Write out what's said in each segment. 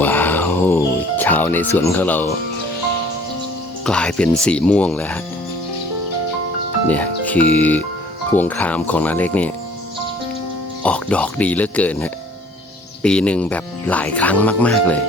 ว้าวเช้าในสวนของเรา กลายเป็นสีม่วงแล้วฮะเนี่ยคือพวงคามของนาเล็กเนี่ยออกดอกดีเหลือเกินฮะปีหนึ่งแบบหลายครั้งมาก ๆเลย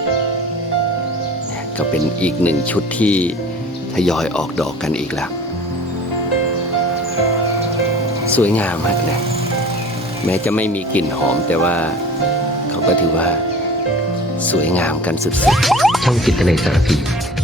เนี่ยก็เป็นอีกหนึ่งชุดที่ทยอยออกดอกกันอีกแล้ว สวยงามฮะเนี่ยแม้จะไม่มีกลิ่นหอมแต่ว่าเขาก็ถือว่า สวยงามกันสุดๆ ช่องจิตในสารพี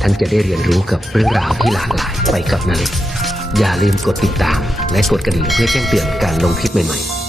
ท่านจะได้เรียนรู้กับเรื่องราวที่หลากหลายไปกับนาเล็กอย่าลืมกดติดตาม และกดกระดิ่งเพื่อแจ้งเตือนการลงคลิปใหม่ๆ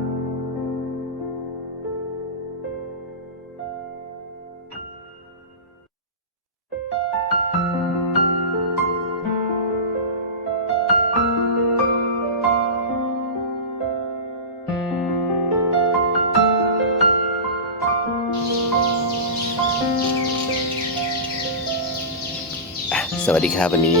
สวัสดีครับวันนี้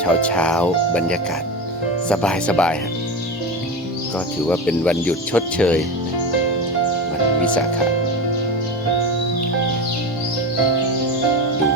เช้าเช้าบรรยากาศสบายสบายฮะก็ถือว่าเป็นวันหยุดชดเชย วันวิสาขะดู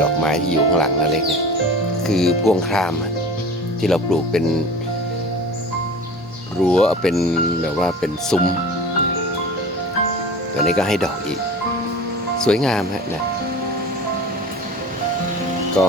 ดอกไม้ที่อยู่ข้างหลังนาเล็กเนี่ยคือพวงครามที่เราปลูกเป็นรั้วเป็นแบบว่าเป็นซุ้มตอนนี้ก็ให้ดอกอีก สวยงามฮะนะก็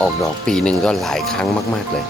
ออกดอกปีหนึ่งก็หลายครั้งมาก ๆเลย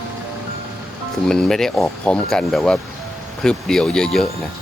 คือมันไม่ได้ออกพร้อมกันแบบว่าพรึบเดียวเยอะๆนะ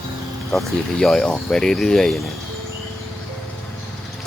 ก็คือทยอยออกไปเรื่อยๆนะ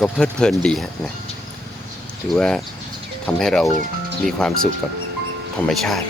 ก็เพลิดเพลินดีฮะนะ ถือว่าทำให้เรามีความสุขกับธรรมชาติ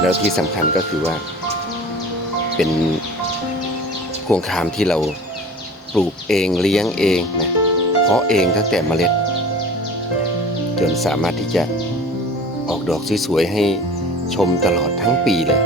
แล้วที่สำคัญก็คือว่าเป็นพวงครามที่เรา ปลูกเองเลี้ยงเองนะเพาะเองตั้งแต่เมล็ด จนสามารถที่จะออกดอกสวยๆให้ชมตลอดทั้งปีเลย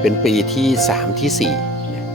เป็นปีที่สามที่สี่เนี่ย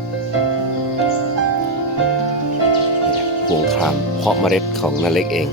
นี่แหละพวงครามเพาะเมล็ดของนาเล็กเอง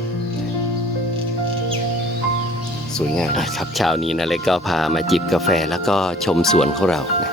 สวยงามครับเช้านี้นาเล็กก็พามาจิบกาแฟแล้วก็ชมสวนของเรานะ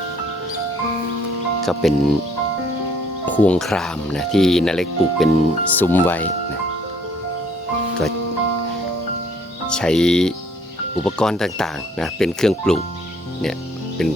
ก็เป็น พวงครามนะที่นาเล็กปลูกเป็นซุ้มไว้นะก็ใช้อุปกรณ์ต่างๆนะเป็นเครื่องปลูกเนี่ยเป็น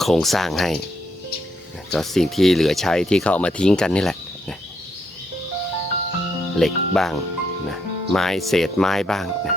โครงสร้างให้ก็สิ่งที่เหลือใช้ที่เขาเอามาทิ้งกันนี่แหละนะเหล็กบ้างนะไม้เศษไม้บ้างนะ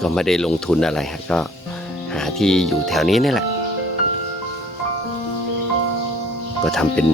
ก็ไม่ได้ลงทุนอะไรฮะก็หาที่อยู่แถวนี้นี่แหละ ก็ทำเป็น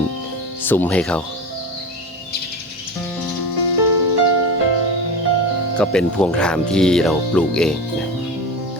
ซุ้มให้เขา ก็เป็นพวงครามที่เราปลูกเองนะ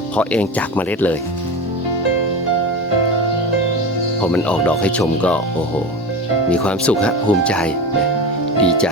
เพราะเองจากเมล็ดเลย พอมันออกดอกให้ชมก็โอ้โห มีความสุขฮะภูมิใจนะดีใจ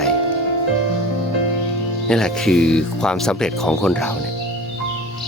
นี่แหละคือความสำเร็จของคนเราเนี่ย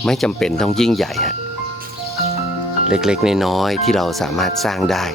ไม่จำเป็นต้องยิ่งใหญ่ฮะเล็กๆ น้อยๆที่เราสามารถสร้างได้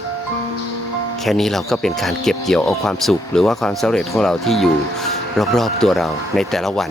ค่นี้เราก็เป็นการเก็บเกี่ยวเอาความสุข หรือว่าความสำเร็จของเราที่อยู่รอบๆตัวเราในแต่ละวัน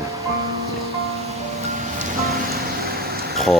พอ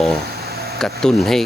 กระตุ้นให้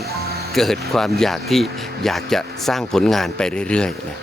เกิดความอยากที่อยากจะสร้างผลงานไปเรื่อยๆนะ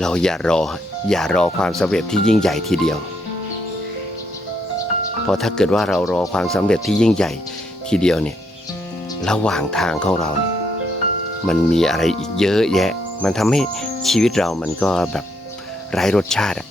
เราอย่ารออย่ารอความสำเร็จที่ยิ่งใหญ่ทีเดียว เพราะถ้าเกิดว่าเรารอความสำเร็จที่ยิ่งใหญ่ทีเดียวเนี่ยระหว่างทางของเราเนี่ย มันมีอะไรอีกเยอะแยะ มันทำให้ชีวิตเรามันก็แบบไร้รสชาติอะ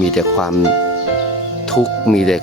มีแต่ความทุกข์มีแต่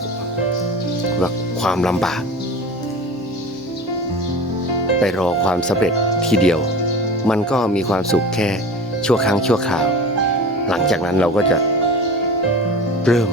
แบบความลำบาก ไปรอความสำเร็จทีเดียว มันก็มีความสุขแค่ชั่วครั้งชั่วคราว หลังจากนั้นเราก็จะเริ่ม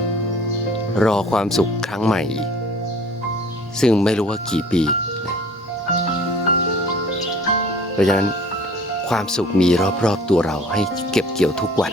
รอความสุขครั้งใหม่อีกซึ่งไม่รู้ว่ากี่ปี เพราะฉะนั้นความสุขมีรอบๆตัวเราให้เก็บเกี่ยวทุกวัน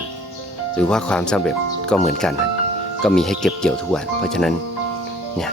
หรือว่าความสำเร็จก็เหมือนกัน ก็มีให้เก็บเกี่ยวทุกวัน เพราะฉะนั้นเนี่ย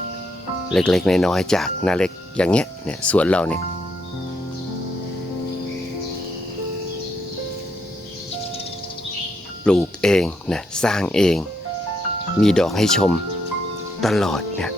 เล็กๆน้อยๆจากนาเล็กอย่างเงี้ยเนี่ยสวนเราเนี่ยปลูกเองนะสร้างเอง มีดอกให้ชมตลอดเนี่ย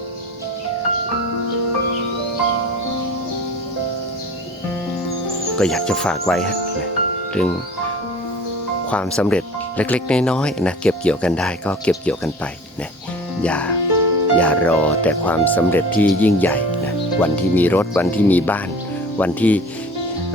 ก็อยากจะฝากไว้ฮะเรื่องความสำเร็จเล็กๆ น้อยๆนะเก็บเกี่ยวกันได้ก็เก็บเกี่ยวกันไปนะอย่าอย่ารอแต่ความสำเร็จที่ยิ่งใหญ่นะวันที่มีรถวันที่มีบ้าน วันที่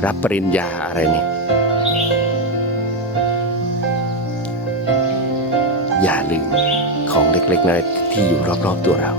รับปริญญาอะไรเนี่ยอย่าลืมของเล็กๆนะที่อยู่รอบๆตัวเรา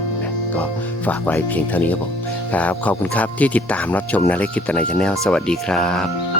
ก็ฝากไว้เพียงเท่านี้ครับผมครับ ขอบคุณครับที่ติดตามรับชมนาเล็กกิตนายชาแนลสวัสดีครับ